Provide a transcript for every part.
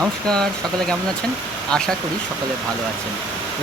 নমস্কার, সকলে কেমন আছেন? আশা করি সকলে ভালো আছেন।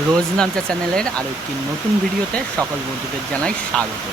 রোজ নামচা চ্যানেলের আরও একটি নতুন ভিডিওতে সকল বন্ধুদের জানাই স্বাগত।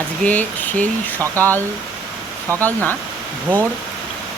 আজকে সেই সকাল সকাল না, ভোর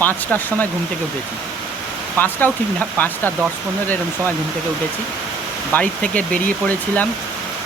পাঁচটার সময় ঘুম থেকে উঠেছি। পাঁচটাও ঠিক না, পাঁচটা দশ পনেরো এরকম সময় ঘুম থেকে উঠেছি। বাড়ির থেকে বেরিয়ে পড়েছিলাম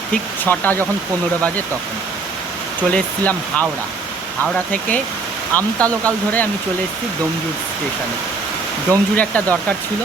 ঠিক ছটা যখন পনেরো বাজে তখন। চলে এসেছিলাম হাওড়া। হাওড়া থেকে আমতা লোকাল ধরে আমি চলে এসেছি ডোমজুর স্টেশনে। ডোমজুরে একটা দরকার ছিল।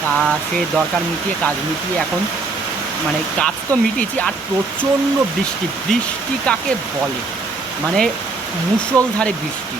তা সে দরকার মিটিয়ে, কাজ মিটিয়ে এখন মানে কাজ তো মিটিয়েছি, আর প্রচণ্ড বৃষ্টি। বৃষ্টি কাকে বলে? মানে মুষলধারে বৃষ্টি।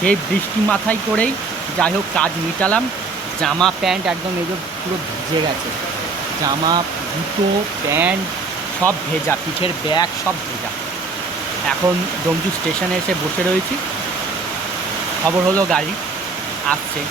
সেই বৃষ্টি মাথায় করেই যাই হোক কাজ মিটালাম। জামা প্যান্ট একদম এগুলো পুরো ভিজে গেছে। জামা, জুতো, প্যান্ট সব ভেজা, পিঠের ব্যাগ সব ভেজা। এখন ডোমজু স্টেশনে এসে বসে রয়েছি। খবর হলো গাড়ি আসছে।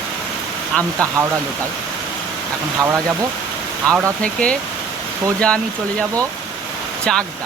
আমতা হাওড়া লোকাল এখন হাওড়া যাব। হাওড়া থেকে সোজা আমি চলে যাব চাকদা।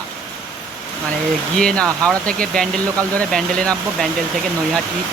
মানে গিয়ে না, হাওড়া থেকে ব্যান্ডেল লোকাল ধরে ব্যান্ডেলে নামবো, ব্যান্ডেল থেকে নৈহাটি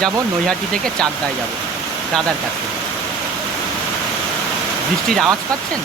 যাব, নৈহাটি থেকে চাকদায় যাব দাদার কাছে। বৃষ্টির আওয়াজ পাচ্ছেন?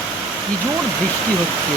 কি জোর বৃষ্টি হচ্ছে।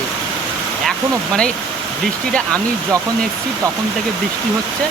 এখনও মানে বৃষ্টিটা আমি যখন এসেছি তখন থেকে বৃষ্টি হচ্ছে।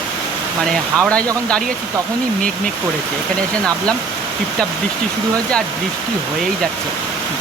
মানে হাওড়ায় যখন দাঁড়িয়েছি তখনই মেঘ মেঘ করেছে। এখানে এসে নামলাম টিপটাপ বৃষ্টি শুরু হয়েছে আর বৃষ্টি হয়েই যাচ্ছে।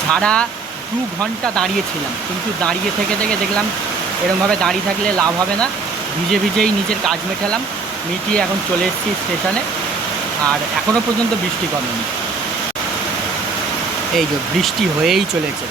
ঝাড়া দু ঘণ্টা দাঁড়িয়েছিলাম, কিন্তু দাঁড়িয়ে থেকে থেকে দেখলাম এরমভাবে দাঁড়িয়ে থাকলে লাভ হবে না। ভিজে ভিজেই নিজের কাজ মেটালাম, মিটিয়ে এখন চলে এসেছি স্টেশনে, আর এখনও পর্যন্ত বৃষ্টি কমেনি। এই যে বৃষ্টি হয়েই চলেছে।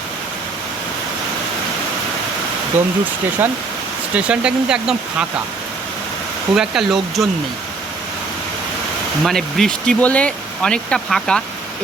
ডোমজুর স্টেশন, স্টেশনটা কিন্তু একদম ফাঁকা। খুব একটা লোকজন নেই। মানে বৃষ্টি বলে অনেকটা ফাঁকা।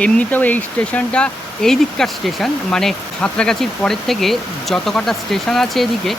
এমনিতেও এই স্টেশনটা এই দিককার স্টেশন মানে সাঁতরাগাছির পরের থেকে যত কটা স্টেশন আছে এদিকে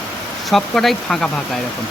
সব কটাই ফাঁকা ফাঁকা এরকম।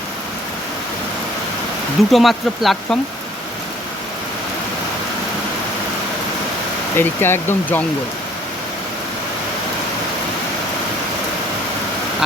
দুটো মাত্র প্ল্যাটফর্ম। এদিকটা একদম জঙ্গল।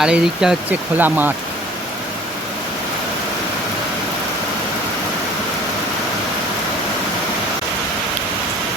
আর এদিকটা হচ্ছে খোলা মাঠ।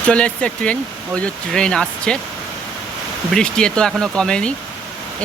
চলে এসছে ট্রেন, ওই যে ট্রেন আসছে। বৃষ্টি এত এখনও কমেনি।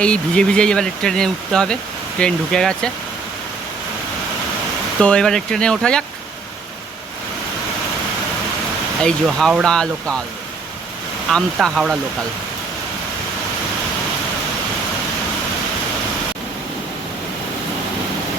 এই ভিজে ভিজেই এবারে ট্রেনে উঠতে হবে, ট্রেন ঢুকে গেছে। তো এবারে ট্রেনে ওঠা যাক। এই যে হাওড়া লোকাল, আমতা হাওড়া লোকাল।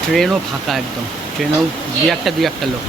ট্রেনও ফাঁকা একদম, ট্রেনেও দু একটা দু একটা লোক,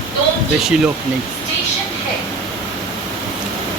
বেশি লোক নেই।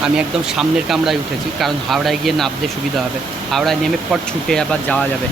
আমি একদম সামনের কামরায় উঠেছি কারণ হাওড়ায় গিয়ে নামতে সুবিধা হবে। হাওড়ায় নেমে পর ছুটে আবার যাওয়া যাবে।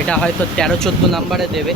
এটা হয়তো তেরো চোদ্দ নাম্বারে দেবে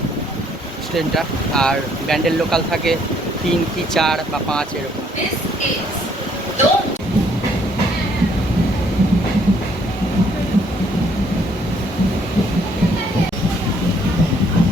ট্রেনটা আর ব্যান্ডেল লোকাল থাকে তিন কি চার বা পাঁচ এরকম।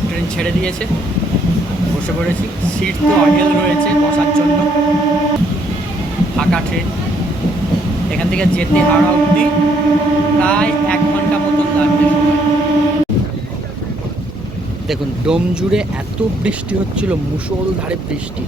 ট্রেন ছেড়ে দিয়েছে বসে পড়েছি। সিট তো অনেক রয়েছে বসার জন্য। ফাঁকা ট্রেন। এখান থেকে যেতে হাওড়া অবধি প্রায় এক ঘণ্টা মতন লাগবে। দেখুন, ডোম জুড়ে এত বৃষ্টি হচ্ছিল মুষলধারে বৃষ্টি।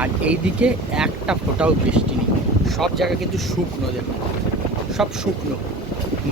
আর এইদিকে একটা ফোঁটাও বৃষ্টি নেই। সব জায়গা কিন্তু শুকনো, দেখুন। সব শুকনো।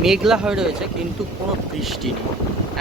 মেঘলা হয়ে রয়েছে, কিন্তু কোনো বৃষ্টি নেই।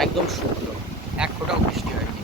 একদম শুকনো। এক ফোঁটাও বৃষ্টি হয়নি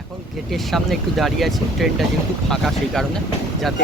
এখন গেটের সামনে একটু দাঁড়িয়ে আছি, ট্রেনটা যেহেতু ফাঁকা সেই কারণে, যাতে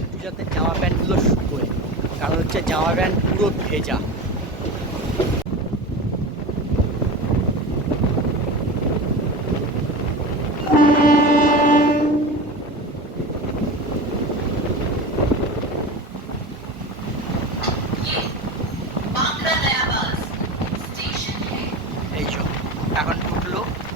একটু যাতে জামা প্যান্টগুলো শুকোয়। কারণ হচ্ছে জামা প্যান্ট পুরো ভেজা।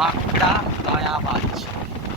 বাঁকড়া নয়াবাজ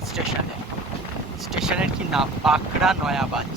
স্টেশনে। স্টেশনের কি নাম? বাঁকড়া নয়াবাজ।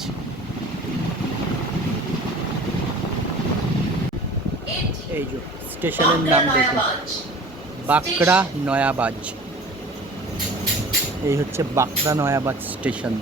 এই যে স্টেশনের নাম দেখুন। বাঁকড়া নয়াবাজ। এই হচ্ছে বাঁকড়া নয়াবাজ স্টেশন।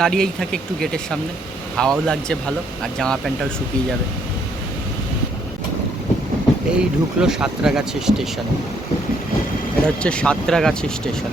দাঁড়িয়েই থাকে একটু গেটের সামনে। হাওয়াও লাগছে ভালো আর জামা প্যান্টটাও শুকিয়ে যাবে। এই ঢুকলো সাঁতরাগাছি স্টেশন। এটা হচ্ছে Santragachi station.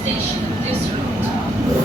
Station this route.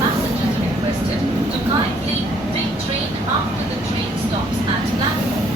Passengers are requested to kindly retrain after the train stops at platform.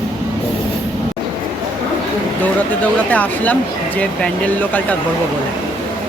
দৌড়াতে দৌড়াতে আসলাম যে ব্যান্ডেল লোকালটা ধরবো বলে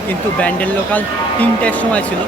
কিন্তু ব্যান্ডেল লোকাল তিনটের সময় ছিল,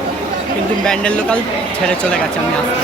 কিন্তু ব্যান্ডেল লোকাল ছেড়ে চলে গেছে আমি আসতে।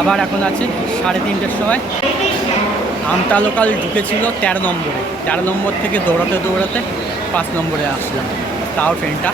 আবার এখন আছে সাড়ে তিনটের সময় আমটা লোকাল ঢুকেছিল তেরো নম্বরে তেরো নম্বর থেকে দৌড়াতে দৌড়াতে পাঁচ নম্বরে আসলাম তাও ট্রেনটা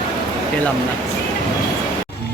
পেলাম না।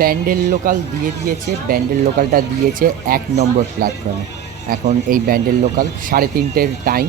ব্যান্ডেল লোকাল দিয়ে দিয়েছে ব্যান্ডেল লোকালটা দিয়েছে এক নম্বর প্ল্যাটফর্মে এখন এই ব্যান্ডেল লোকাল সাড়ে তিনটের টাইম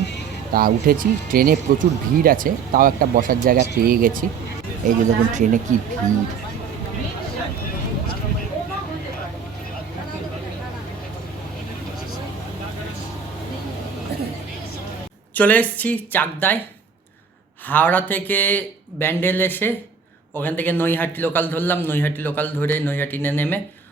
তা উঠেছি ট্রেনে প্রচুর ভিড় আছে তাও একটা বসার জায়গা পেয়ে গেছি। এই যে দেখুন ট্রেনে কি ভিড়। চলে এসেছি চাকদায়। হাওড়া থেকে ব্যান্ডেল এসে ওখান থেকে নৈহাটি লোকাল ধরলাম, নৈহাটি লোকাল ধরে নৈহাটিনে নেমে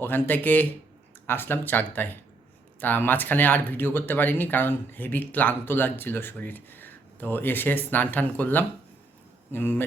ওখান থেকে আসলাম চাকদায়। তা মাঝখানে আর ভিডিও করতে পারিনি কারণ হেভি ক্লান্ত লাগছিল শরীর। তো এসে স্নান টান করলাম।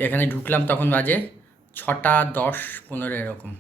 এখানে ঢুকলাম তখন বাজে ছটা দশ পনেরো এরকম।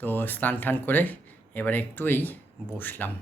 তো স্নান টান করে এবারে একটু এই বসলাম।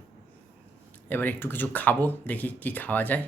এবার একটু কিছু খাব, দেখি কি খাওয়া যায়।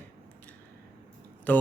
তো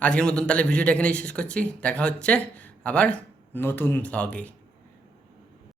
আজকের মতন তাহলে ভিডিওটা এখানেই শেষ করছি। দেখা হচ্ছে আবার নতুন ভ্লগে